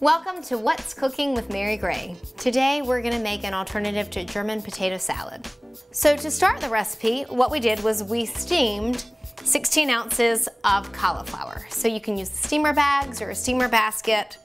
Welcome to What's Cooking with Mary Gray. Today we're gonna make an alternative to German potato salad. So to start the recipe, what we did was we steamed 16 ounces of cauliflower. So you can use steamer bags or a steamer basket,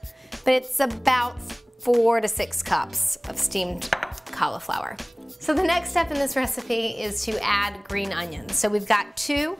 but it's about four to six cups of steamed cauliflower. So the next step in this recipe is to add green onions. So we've got two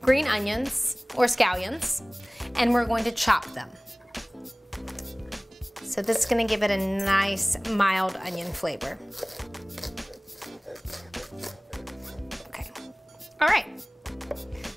green onions or scallions, and we're going to chop them. So this is gonna give it a nice mild onion flavor. Okay, all right.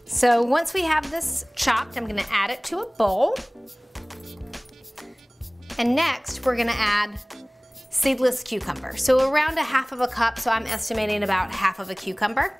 So once we have this chopped, I'm gonna add it to a bowl. And next, we're gonna add seedless cucumber. So around a half of a cup, so I'm estimating about half of a cucumber.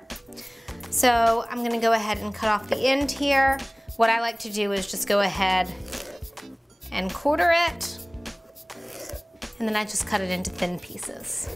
So I'm gonna go ahead and cut off the end here. What I like to do is just go ahead and quarter it, and then I just cut it into thin pieces.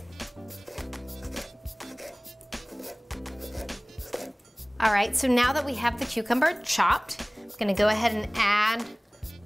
All right, so now that we have the cucumber chopped, I'm gonna go ahead and add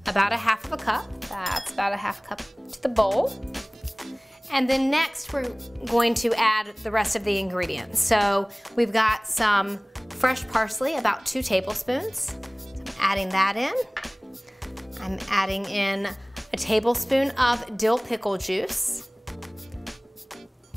about a half of a cup. That's about a half cup to the bowl. And then next we're going to add the rest of the ingredients. So we've got some fresh parsley, about two tablespoons. So I'm adding that in. I'm adding in a tablespoon of dill pickle juice.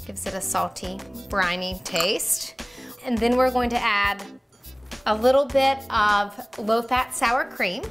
Gives it a salty, briny taste. And then we're going to add a little bit of low-fat sour cream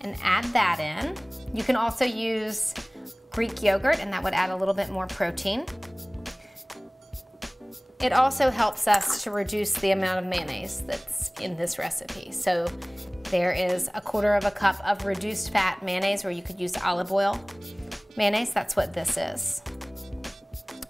and add that in. You can also use Greek yogurt and that would add a little bit more protein. It also helps us to reduce the amount of mayonnaise that's in this recipe. So there is a quarter of a cup of reduced fat mayonnaise where you could use olive oil mayonnaise. That's what this is.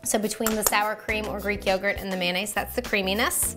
So between the sour cream or Greek yogurt and the mayonnaise, that's the creaminess.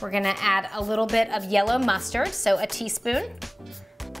We're gonna add a little bit of yellow mustard, so a teaspoon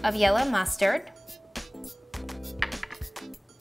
of yellow mustard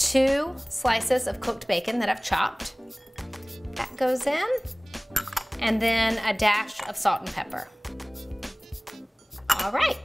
two slices of cooked bacon that I've chopped. That goes in. And then a dash of salt and pepper. All right.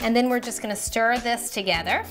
And then we're just gonna stir this together.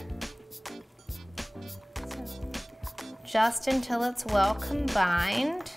Just until it's well combined.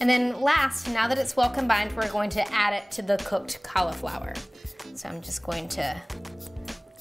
And then last, now that it's well combined, we're going to add it to the cooked cauliflower. So I'm just going to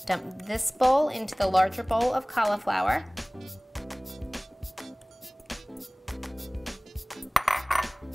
dump this bowl into the larger bowl of cauliflower.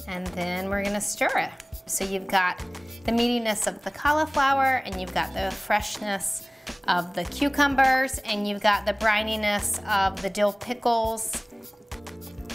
And then we're gonna stir it. So you've got the meatiness of the cauliflower and you've got the freshness of the cucumbers and you've got the brininess of the dill pickles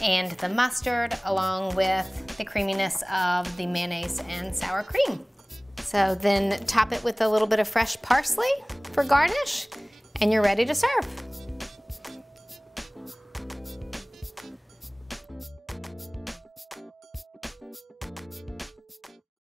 and the mustard along with the creaminess of the mayonnaise and sour cream. So then top it with a little bit of fresh parsley for garnish and you're ready to serve.